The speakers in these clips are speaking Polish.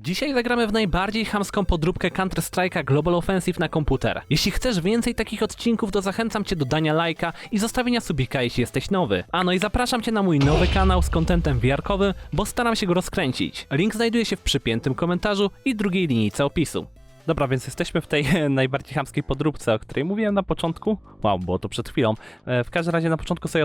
Dzisiaj zagramy w najbardziej chamską podróbkę Counter-Strike'a Global Offensive na komputer. Jeśli chcesz więcej takich odcinków, to zachęcam cię do dania lajka i zostawienia subika, jeśli jesteś nowy. A no i zapraszam cię na mój nowy kanał z kontentem wiarkowym, bo staram się go rozkręcić. Link znajduje się w przypiętym komentarzu i drugiej linijce opisu. Dobra, więc jesteśmy w tej najbardziej chamskiej podróbce, o której mówiłem na początku. Wow, było to przed chwilą. E, W każdym razie na początku sobie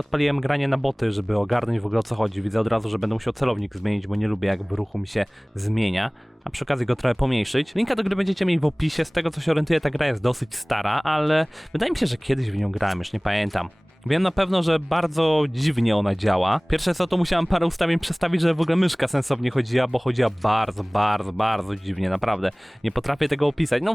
odpaliłem granie na boty, żeby ogarnąć w ogóle o co chodzi. Widzę od razu, że będę musiał celownik zmienić, bo nie lubię jak w ruchu mi się zmienia. A przy okazji go trochę pomniejszyć. Linka do gry będziecie mieli w opisie. Z tego co się orientuję, ta gra jest dosyć stara, ale wydaje mi się, że kiedyś w nią grałem, już nie pamiętam. Wiem na pewno, że bardzo dziwnie ona działa. Pierwsze co to musiałem parę ustawień przestawić, żeby w ogóle myszka sensownie chodziła, bo chodziła bardzo, bardzo, bardzo dziwnie, naprawdę. Nie potrafię tego opisać. No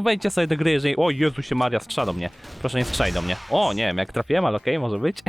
wejdźcie sobie do gry, jeżeli... O Jezusie Maria, strzela do mnie. Proszę nie strzelaj do mnie. O, nie wiem, jak trafiłem, ale okej, może być.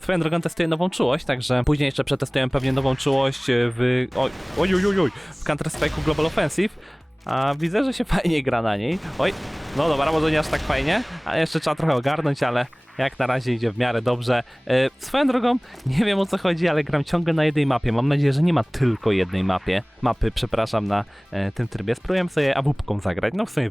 Swoją drogą testuję nową czułość, także później jeszcze przetestuję pewnie nową czułość e, w... Oj, oj, oj, oj w Counter-Strike'u Global Offensive. A widzę, że się fajnie gra na niej. Oj, no dobra, może nie aż tak fajnie, a jeszcze trzeba trochę ogarnąć, ale jak na razie idzie w miarę dobrze. E, swoją drogą, nie wiem o co chodzi, ale gram ciągle na jednej mapie. Mam nadzieję, że nie ma tylko jednej mapie. Mapy, przepraszam, na e, tym trybie. Spróbujemy sobie awupką zagrać. No w sumie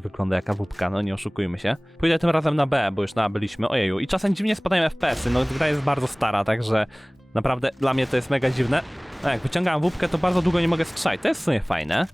wygląda jak awupka, no nie oszukujmy się. Pójdę tym razem na B, bo już na A byliśmy. Ojeju, i czasem dziwnie spadają FPS-y. No gra jest bardzo stara, także naprawdę dla mnie to jest mega dziwne. No jak wyciągam awupkę, to bardzo długo nie mogę strzać. To jest w sumie fajne.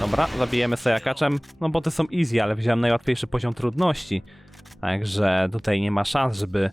Dobra, zabijemy sobie jakaczem. No boty są easy, ale wziąłem najłatwiejszy poziom trudności. Także tutaj nie ma szans, żeby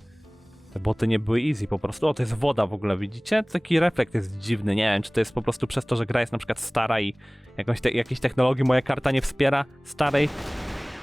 te boty nie były easy po prostu. O, to jest woda w ogóle, widzicie? Taki reflekt jest dziwny. Nie wiem, czy to jest po prostu przez to, że gra jest na przykład stara i jakąś te, jakiejś technologii moja karta nie wspiera starej.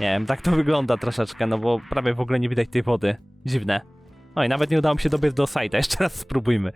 Nie wiem, tak to wygląda troszeczkę, no bo prawie w ogóle nie widać tej wody. Dziwne. No i nawet nie udało mi się dobiec do sajta. Jeszcze raz spróbujmy.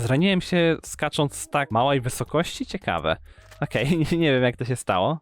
Zraniłem się skacząc z tak małej wysokości? Ciekawe. Okej, nie, nie wiem jak to się stało.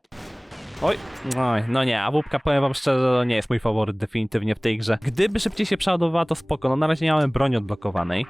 Oj, oj, no nie, a łupka powiem wam szczerze, nie jest mój faworyt definitywnie w tej grze. Gdyby szybciej się przeładowała, to spoko, no na razie nie mamy broni odblokowanej.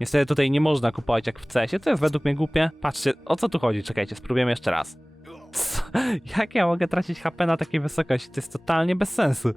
Niestety tutaj nie można kupować jak w CS-ie, to jest według mnie głupie. Patrzcie, o co tu chodzi? Czekajcie, spróbujemy jeszcze raz. Co? Jak ja mogę tracić HP na takiej wysokości? To jest totalnie bez sensu.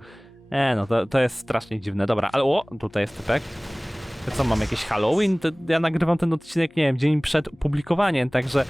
E, no to, to jest strasznie dziwne. Dobra, ale o, tutaj jest typek. To co, mam jakiś Halloween? To ja nagrywam ten odcinek, nie wiem, dzień przed opublikowaniem, także...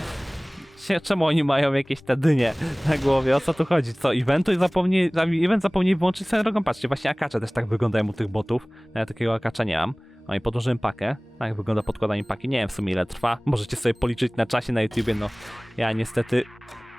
Czemu oni mają jakieś te dynie na głowie? O co tu chodzi? Co, eventu zapomnieli, event zapomnieli wyłączyć swoją drogą? Patrzcie, właśnie akacze też tak wyglądają u tych botów. No ja takiego akacza nie mam. No i podłożyłem pakę. Tak wygląda podkładanie paki. Nie wiem w sumie ile trwa. Możecie sobie policzyć na czasie na YouTubie, no ja niestety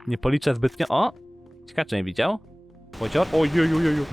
nie policzę zbytnio. O! Ciekawe, nie widział? Powiedział? Oj, oj, oj, oj.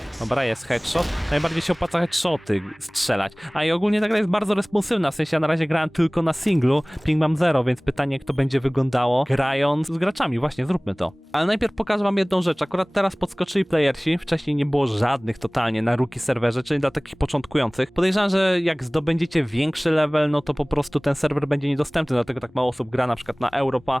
Dobra, jest headshot. Najbardziej się opłaca headshoty strzelać. A i ogólnie ta gra jest bardzo responsywna, w sensie ja na razie grałem tylko na singlu, ping mam 0, więc pytanie jak to będzie wyglądało grając z graczami. Właśnie, zróbmy to. Ale najpierw pokażę wam jedną rzecz. Akurat teraz podskoczyli playersi, wcześniej nie było żadnych totalnie na rookie serwerze, czyli dla takich początkujących. Podejrzewam, że jak zdobędziecie większy level, no to po prostu ten serwer będzie niedostępny, dlatego tak mało osób gra na przykład na Europa,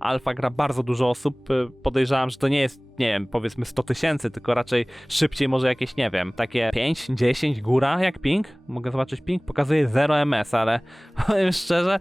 Alpha gra bardzo dużo osób. Y, Podejrzewam, że to nie jest, nie wiem, powiedzmy 100 tysięcy, tylko raczej szybciej może jakieś, nie wiem, takie 5, 10 góra jak ping. Mogę zobaczyć ping, pokazuje 0 ms, ale powiem szczerze,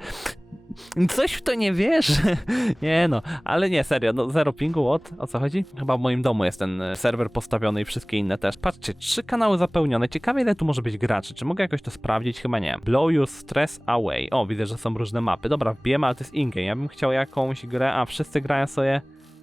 coś w to nie wiesz. nie no, ale nie, serio, no zero pingu, what? O co chodzi? Chyba w moim domu jest ten e, serwer postawiony i wszystkie inne też. Patrzcie, trzy kanały zapełnione. Ciekawe ile tu może być graczy. Czy mogę jakoś to sprawdzić? Chyba nie. Blow your stress away. O, widzę, że są różne mapy. Dobra, wbijemy, ale to jest in-game. Ja bym chciał jakąś grę, a wszyscy grają sobie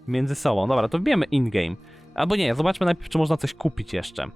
między sobą. Dobra, to wbijemy in-game. Albo nie, zobaczmy najpierw, czy można coś kupić jeszcze.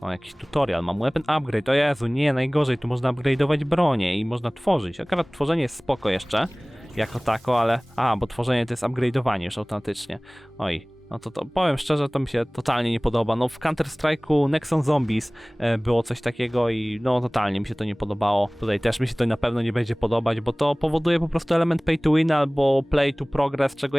O, jakiś tutorial, mam weapon upgrade, o Jezu, nie, najgorzej, tu można upgrade'ować bronię i można tworzyć. Akurat tworzenie jest spoko jeszcze, jako tako, ale... A, bo tworzenie to jest upgrade'owanie już automatycznie. Oj, no to, to powiem szczerze, to mi się totalnie nie podoba. No w Counter-Strike'u Nexon Zombies e, było coś takiego i no totalnie mi się to nie podobało. Tutaj też mi się to na pewno nie będzie podobać, bo to powoduje po prostu element pay to win albo play to progress, czego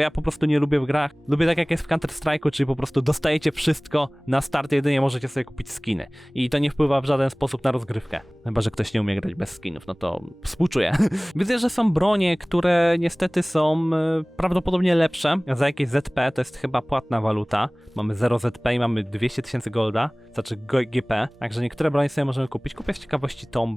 ja po prostu nie lubię w grach. Lubię tak jak jest w Counter-Strike'u, czyli po prostu dostajecie wszystko na start, jedynie możecie sobie kupić skiny. I to nie wpływa w żaden sposób na rozgrywkę. Chyba, że ktoś nie umie grać bez skinów, no to współczuję. Widzę, że są bronie, które niestety są e, prawdopodobnie lepsze. Za jakieś ZP to jest chyba płatna waluta. Mamy 0 ZP i mamy 200 tysięcy golda, znaczy GP. Także niektóre bronie sobie możemy kupić. Kupię z ciekawości tą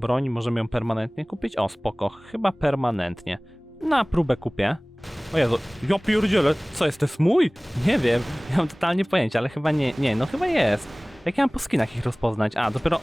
broń, możemy ją permanentnie kupić. O, spoko, chyba permanentnie. Na próbę kupię. O Jezu, ja pierdzielę, co jest, to jest mój? Nie wiem, nie mam totalnie pojęcia, ale chyba nie, nie, no chyba jest. Jak ja mam po skinach ich rozpoznać? A, dopiero...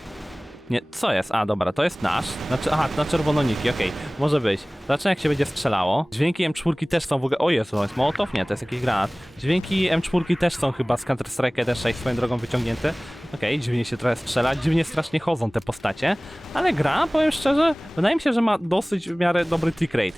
Nie, co jest? A, dobra, to jest nasz. Znaczy, aha, na czerwono niki, okej, może być. Zobaczmy jak się będzie strzelało. Dźwięki M4 też są w ogóle... O Jezu, to jest Mołotow? Nie, to jest jakiś granat. Dźwięki M4 też są chyba z Counter-Strike 1.6 swoją drogą wyciągnięte. Okej, dziwnie się trochę strzela, dziwnie strasznie chodzą te postacie, ale gra, powiem szczerze, wydaje mi się, że ma dosyć w miarę dobry tick rate.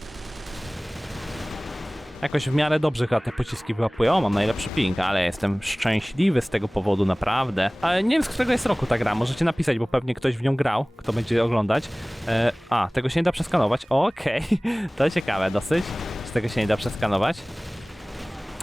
Jakoś w miarę dobrze chyba te pociski wyłapują, mam najlepszy ping, ale jestem szczęśliwy z tego powodu, naprawdę. Ale nie wiem z którego jest roku ta gra, możecie napisać, bo pewnie ktoś w nią grał, kto będzie oglądać. E, a, tego się nie da przeskanować, okej, to ciekawe dosyć, czy tego się nie da przeskanować.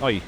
Oj,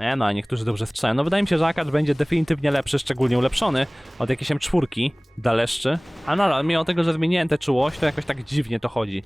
nie no, a niektórzy dobrze strzelają. No wydaje mi się, że Akacz będzie definitywnie lepszy, szczególnie ulepszony od jakiejś M4 daleszczy. A nadal, mimo tego, że zmieniłem tę czułość, to jakoś tak dziwnie to chodzi.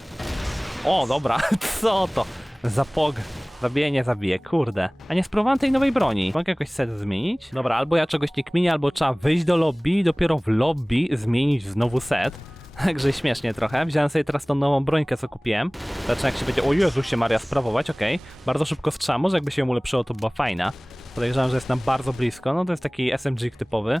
O, dobra, co to? Zapog. Zabije, nie zabije, kurde. A nie spróbowałem tej nowej broni. Mogę jakoś set zmienić? Dobra, albo ja czegoś nie kminię, albo trzeba wyjść do lobby i dopiero w lobby zmienić znowu set. Także śmiesznie trochę. Wziąłem sobie teraz tą nową brońkę, co kupiłem. Zacznę jak się będzie, o Jezusie Maria, sprawować, okej. Bardzo szybko strzela, może jakby się ją ulepszyło, to była fajna. Podejrzewam, że jest nam bardzo blisko, no to jest taki SMG typowy.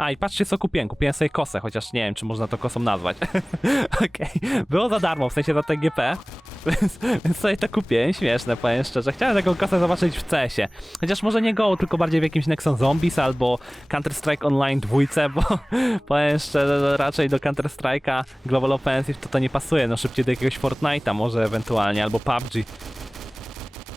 A i patrzcie co kupiłem, kupiłem sobie kosę, chociaż nie wiem czy można to kosą nazwać. Okej, było za darmo, w sensie za TGP, więc, więc sobie to kupiłem, śmieszne powiem szczerze. Chciałem taką kosę zobaczyć w CS-ie. Chociaż może nie Go, tylko bardziej w jakimś Nexon Zombies albo Counter-Strike Online dwójce, bo powiem szczerze, raczej do Counter-Strike'a Global Offensive to to nie pasuje, no szybciej do jakiegoś Fortnite'a może ewentualnie, albo PUBG.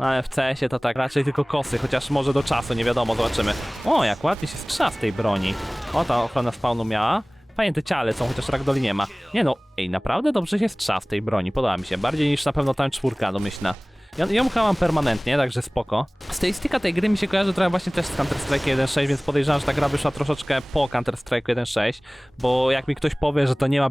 No ale w CS-ie to tak raczej tylko kosy, chociaż może do czasu, nie wiadomo, zobaczymy. O, jak ładnie się strzela z tej broni. O, ta ochrona spawnu miała. Fajnie te ciale są, chociaż ragdoli nie ma. Nie no, ej, naprawdę dobrze się strzela z tej broni, podoba mi się. Bardziej niż na pewno tam czwórka domyślna. Ja, ją chyba permanentnie, także spoko. Stylistyka tej gry mi się kojarzy trochę właśnie też z Counter-Strike 1.6, więc podejrzewam, że ta gra wyszła troszeczkę po Counter-Strike 1.6, bo jak mi ktoś powie, że to nie ma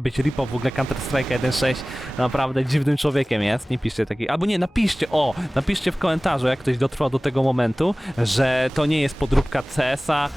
być ripo w ogóle Counter-Strike 1.6, naprawdę dziwnym człowiekiem jest, nie piszcie takiej, albo nie, napiszcie, o, napiszcie w komentarzu, jak ktoś dotrwał do tego momentu, że to nie jest podróbka CS-a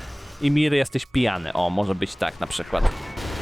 i Miry jesteś pijany, o, może być tak na przykład.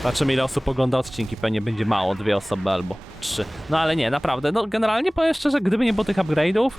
Zobaczymy ile osób ogląda odcinki, pewnie będzie mało, dwie osoby albo trzy. No ale nie, naprawdę, no generalnie powiem szczerze, gdyby nie było tych upgrade'ów,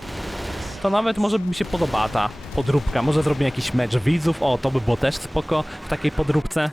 to nawet może by mi się podobała ta podróbka. Może zrobię jakiś mecz widzów, o to by było też spoko w takiej podróbce.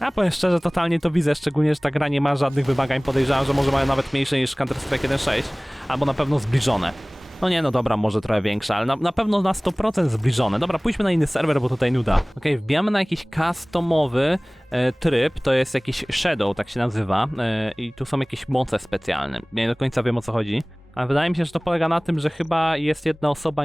A powiem szczerze, totalnie to widzę, szczególnie, że ta gra nie ma żadnych wymagań. Podejrzewam, że może mają nawet mniejsze niż Counter-Strike 1.6, albo na pewno zbliżone. No nie, no dobra, może trochę większe, ale na, na pewno na 100% zbliżone. Dobra, pójdźmy na inny serwer, bo tutaj nuda. Okej, wbijamy na jakiś customowy e, tryb, to jest jakiś Shadow, tak się nazywa, e, i tu są jakieś moce specjalne. Nie do końca wiem o co chodzi. Ale wydaje mi się, że to polega na tym, że chyba jest jedna osoba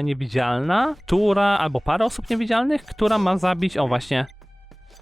niewidzialna, która, albo parę osób niewidzialnych, która ma zabić, o właśnie,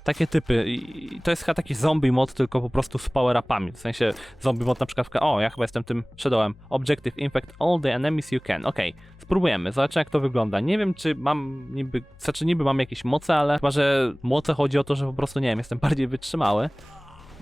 takie typy. I to jest chyba taki zombie mod, tylko po prostu z power-upami. W sensie zombie mod na przykład, o, ja chyba jestem tym Shadowem. Objective infect all the enemies you can. Okej, spróbujemy, zobaczymy jak to wygląda. Nie wiem, czy mam niby, znaczy niby mam jakieś moce, ale chyba, że moce chodzi o to, że po prostu, nie wiem, jestem bardziej wytrzymały.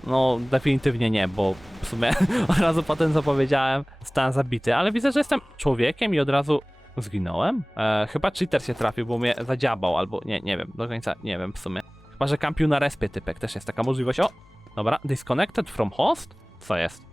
No, definitywnie nie, bo w sumie od razu po tym, co powiedziałem, zostałem zabity, ale widzę, że jestem człowiekiem i od razu zginąłem. E, chyba cheater się trafił, bo mnie zadziabał, albo nie, nie wiem, do końca nie wiem w sumie. Chyba, że kampił na respie typek, też jest taka możliwość. O, dobra, disconnected from host? Co jest?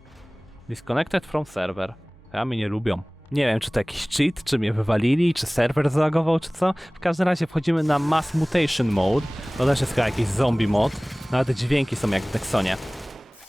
Disconnected from server. Ja mnie nie lubią. Nie wiem, czy to jakiś cheat, czy mnie wywalili, czy serwer zalagował, czy co. W każdym razie wchodzimy na Mass Mutation Mode. To też jest chyba jakiś zombie mod. Nawet dźwięki są jak w Nexonie.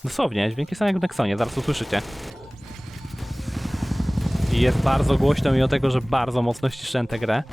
Dosłownie, dźwięki są jak w Nexonie, zaraz usłyszycie. I jest bardzo głośno mimo tego, że bardzo mocno ściszczyłem tę grę.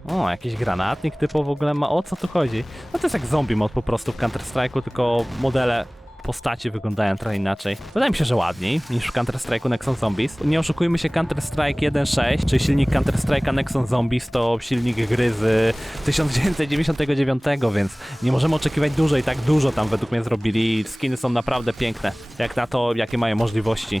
O, jakiś granatnik typu w ogóle ma. O co tu chodzi? No to jest jak zombie mod po prostu w Counter-Strike'u, tylko modele postaci wyglądają trochę inaczej. Wydaje mi się, że ładniej niż w Counter-Strike'u Nexon Zombies. Nie oszukujmy się, Counter-Strike 1.6, czy silnik Counter-Strike'a Nexon Zombies to silnik gry z 1999, więc nie możemy oczekiwać dużo i tak dużo tam według mnie zrobili. Skiny są naprawdę piękne, jak na to, jakie mają możliwości.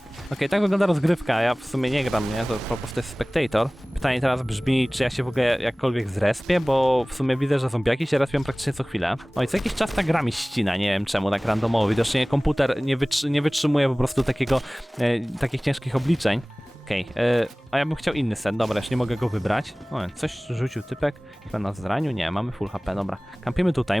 Okej, tak wygląda rozgrywka, ja w sumie nie gram, nie? To po prostu jest spectator. Pytanie teraz brzmi, czy ja się w ogóle jakkolwiek zrespię, bo w sumie widzę, że zombiaki się respią praktycznie co chwilę. No i co jakiś czas ta gra mi ścina, nie wiem czemu, tak randomowo. Widocznie komputer nie, wytrzy nie wytrzymuje po prostu takiego, e, takich ciężkich obliczeń. Okej, e, a ja bym chciał inny set, dobra, już nie mogę go wybrać. O, coś rzucił typek, chyba nas zranił, nie, mamy full HP, dobra. Kampimy tutaj,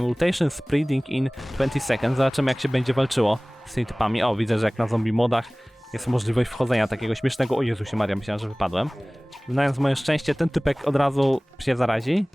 mutation spreading in 20 seconds, zobaczymy jak się będzie walczyło z tymi typami. O, widzę, że jak na zombie modach jest możliwość wchodzenia takiego śmiesznego. O Jezusie Maria, myślałem, że wypadłem. Znając moje szczęście, ten typek od razu się zarazi.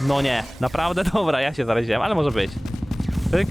No nie, naprawdę? Dobra, ja się zaraziłem, ale może być. Tyk.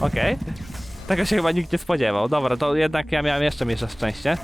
Okej. Tego się chyba nikt nie spodziewał. Dobra, to jednak ja miałem jeszcze mniejsze szczęście.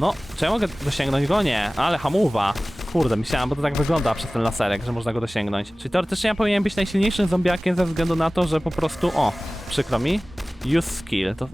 No, czy ja mogę dosięgnąć go? Nie, ale hamuwa. Kurde, myślałem, bo to tak wygląda przez ten laserek, że można go dosięgnąć. Czyli teoretycznie ja powinienem być najsilniejszym zombiakiem ze względu na to, że po prostu... O, przykro mi. Use skill, to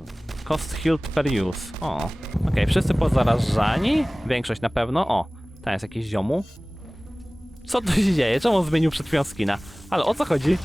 cost healed per use. O, okej, wszyscy pozarażani. Większość na pewno. O, tam jest jakiś ziomu. Co tu się dzieje? Czemu zmienił przed skina? Ale o co chodzi?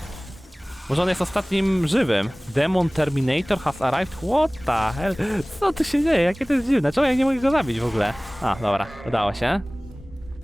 Może on jest ostatnim żywym. Demon Terminator has arrived? What the hell? Co tu się dzieje? Jakie to jest dziwne? Czemu ja nie mogę go zabić w ogóle? A, dobra, udało się.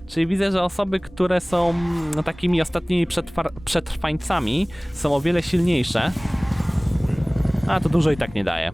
Czyli widzę, że osoby, które są no, takimi ostatnimi przetrwa- przetrwańcami są o wiele silniejsze. A to dużo i tak nie daje.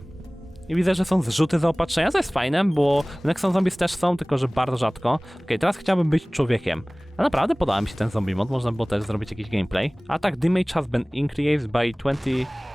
I widzę, że są zrzuty zaopatrzenia, co jest fajne, bo Nexon Zombies też są, tylko że bardzo rzadko. Okej, teraz chciałbym być człowiekiem. A naprawdę podoba mi się ten zombie mod, można było też zrobić jakiś gameplay. Attack damage has been increased by 20...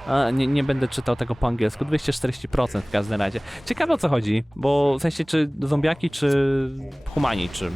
A, nie, nie będę czytał tego po angielsku, 240% w każdym razie. Ciekawe o co chodzi, bo w sensie czy zombiaki, czy humani, czy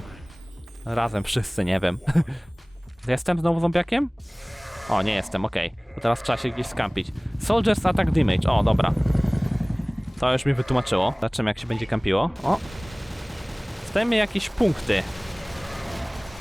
razem wszyscy, nie wiem. Jestem znowu zombiakiem? O, nie jestem, okej. To teraz trzeba się gdzieś skampić. Soldiers attack damage, o, dobra. To już mi wytłumaczyło. Zobaczymy jak się będzie kampiło. O! Stajemy jakieś punkty.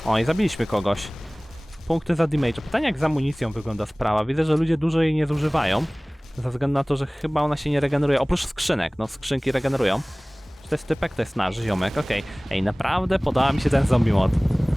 O, i zabiliśmy kogoś. Punkty za damage. Pytanie jak z amunicją wygląda sprawa. Widzę, że ludzie dużo jej nie zużywają. Ze względu na to, że chyba ona się nie regeneruje. Oprócz skrzynek. No, skrzynki regenerują. Czy to jest typek? To jest nasz ziomek. Okej. Ej, naprawdę podoba mi się ten zombie mod.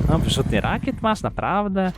No, wyrzutnie rakiet masz? Naprawdę?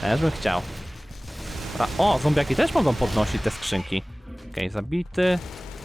Też bym chciał. Ra o, zombiaki też mogą podnosić te skrzynki. Okej, zabity.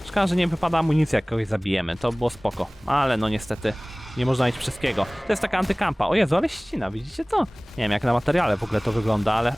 Szkoda, że nie wypada amunicja, jak kogoś zabijemy. To było spoko. Ale no niestety nie można mieć wszystkiego. To jest taka antykampa. O Jezu, ale ścina, widzicie to? Nie wiem jak na materiale w ogóle to wygląda, ale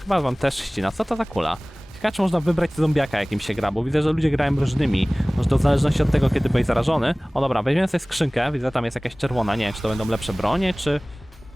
chyba wam też ścina. Co to za kula? Ciekawe, czy można wybrać zombiaka, jakim się gra, bo widzę, że ludzie grają różnymi. Może to w zależności od tego, kiedy byłeś zarażony. O dobra, weźmiemy sobie skrzynkę. Widzę, tam jest jakaś czerwona. Nie wiem, czy to będą lepsze bronie, czy...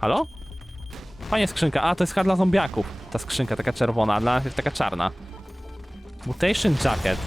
Halo? Panie skrzynka. A, to jest chyba dla zombiaków. Ta skrzynka taka czerwona, a dla nas jest taka czarna. Mutation Jacket.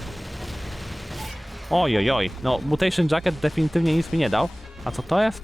Oj, oj, oj. No, Mutation Jacket definitywnie nic mi nie dał. A co to jest?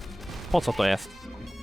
Po co to jest?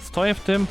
Stoję w tym...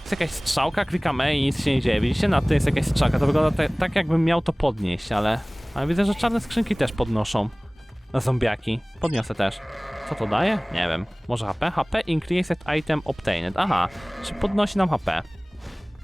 Jest jakaś strzałka, klikamy i nic się nie dzieje. Widzicie? Na tym jest jakaś strzałka. To wygląda te, tak, jakbym miał to podnieść, ale... Ale widzę, że czarne skrzynki też podnoszą. Zombiaki. Podniosę też. Co to daje? Nie wiem. Może HP? HP increased item obtained. Aha. Czy podnosi nam HP?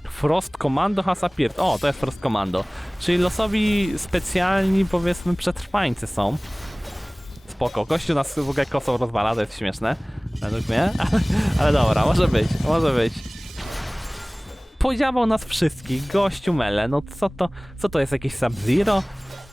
Frost Commando has appeared. O, to jest Frost Commando. Czyli losowi specjalni, powiedzmy, przetrwańcy są. Spoko. Gościu nas w ogóle kosą rozwala, to jest śmieszne. Według mnie. Ale, dobra, może być, może być. Podziałał nas wszystkich, gościu mele. No co to, co to jest, jakieś Sub-Zero?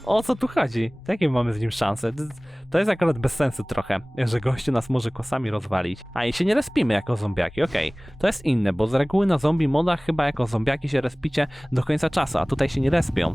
O co tu chodzi? Jakie mamy z nim szanse? To- jest akurat bez sensu trochę, że gościu nas może kosami rozwalić. A i się nie respimy jako zombiaki, okej. To jest inne, bo z reguły na zombie modach chyba jako zombiaki się respicie do końca czasu, a tutaj się nie respią.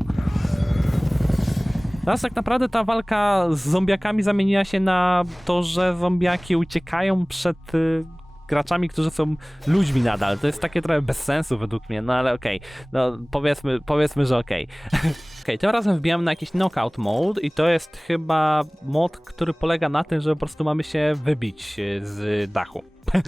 Teraz tak naprawdę ta walka z zombiakami zamieniła się na to, że zombiaki uciekają przed y, graczami, którzy są ludźmi nadal. To jest takie trochę bez sensu według mnie, no ale okej. No powiedzmy, powiedzmy, że okej. Okej, tym razem wbijam na jakiś knockout mode i to jest chyba mod, który polega na tym, że po prostu mamy się wybić y, z dachu.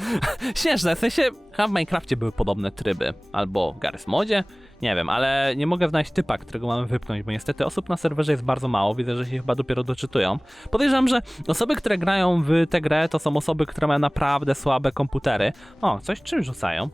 Śmieszne, w sensie chyba w Minecrafcie były podobne tryby, albo w Garry's Modzie, nie wiem, ale nie mogę znaleźć typa, którego mamy wypchnąć, bo niestety osób na serwerze jest bardzo mało, widzę, że się chyba dopiero doczytują. Podejrzewam, że osoby, które grają w tę grę, to są osoby, które mają naprawdę słabe komputery. O, coś czym rzucają?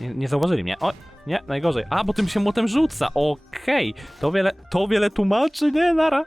Nie, nie zauważyli mnie. O, nie, najgorzej. A, bo tym się młotem rzuca. Okej, to wiele, to wiele tłumaczy, nie, nara.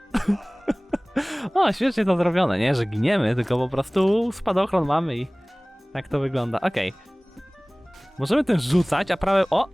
o, świetnie to zrobione, nie, że giniemy, tylko po prostu spadochron mamy i tak to wygląda. Okej. Możemy tym rzucać, a prawe... O!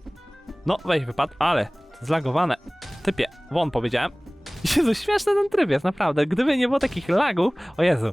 No, weź wypadł, ale zlagowane. Typie, won powiedziałem. Jezu, śmieszny ten tryb jest, naprawdę. Gdyby nie było takich lagów... O Jezu.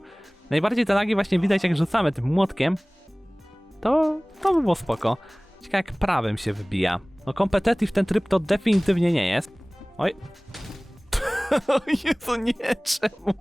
Najbardziej te lagi właśnie widać, jak rzucamy tym młotkiem. To... to by było spoko. Ciekawe, jak prawym się wybija. No, competitive ten tryb to definitywnie nie jest. Oj. o Jezu, nie, czemu?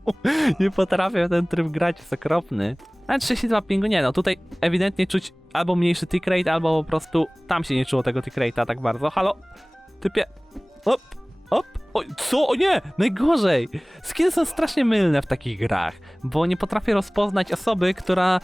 Nie potrafię ten tryb grać, jest okropny. Ale 32 pingu nie, no tutaj ewidentnie czuć albo mniejszy tick rate, albo po prostu tam się nie czuło tego tick rate'a tak bardzo. Halo? Typie. Op, op. Oj, co? O nie! Najgorzej! Skiny są strasznie mylne w takich grach, bo nie potrafię rozpoznać osoby, która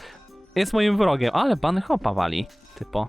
jest moim wrogiem. Ale bany hopa wali. Typo.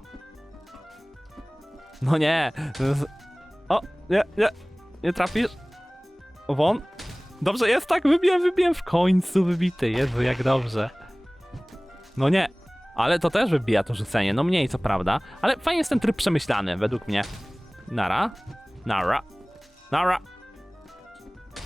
No nie. O, nie, nie. Nie trafisz. Won. Dobrze, jest tak, wybiłem, wybiłem w końcu wybity. Jezu, jak dobrze. No nie. Ale to też wybija to rzucenie, no mniej co prawda. Ale fajnie jest ten tryb przemyślany, według mnie. Nara. Nara. Nara.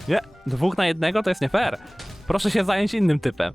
Nie, dwóch na jednego to jest nie fair. Proszę się zająć innym typem.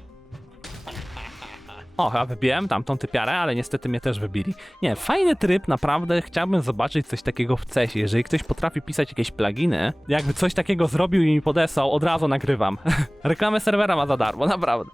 O, ja wybiłem tamtą typiarę, ale niestety mnie też wybili. Nie, fajny tryb, naprawdę chciałbym zobaczyć coś takiego w CESie. Jeżeli ktoś potrafi pisać jakieś pluginy, jakby coś takiego zrobił i mi podesłał, od razu nagrywam. Reklamę serwera ma za darmo, naprawdę.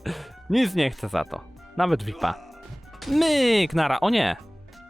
Nic nie chcę za to. Nawet VIPa. Myk, nara, o nie.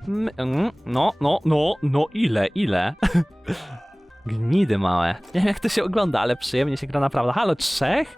My, mm, no, no, no, no, ile, ile? Gnidy małe. Nie wiem jak to się ogląda, ale przyjemnie się gra naprawdę. Halo, trzech?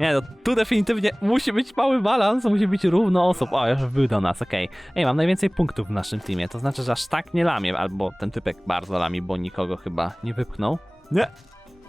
Nie no, tu definitywnie musi być mały balans, musi być równo osób. O, już był do nas, okej. Ej, mam najwięcej punktów w naszym teamie, to znaczy, że aż tak nie lamię, albo ten typek bardzo lami, bo nikogo chyba nie wypchnął. Nie,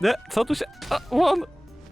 nie, co tu się... A, on!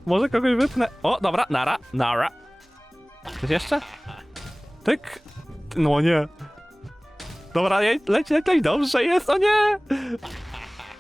Może kogoś wypchnę. O, dobra, nara, nara. Coś jeszcze? Tyk. No nie. Dobra, leć, leć, leć, dobrze jest, o nie!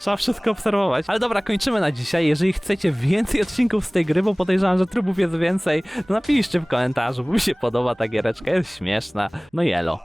Trzeba wszystko obserwować. Ale dobra, kończymy na dzisiaj. Jeżeli chcecie więcej odcinków z tej gry, bo podejrzewam, że trybów jest więcej, to napiszcie w komentarzu, bo mi się podoba ta giereczka, jest śmieszna. No jelo.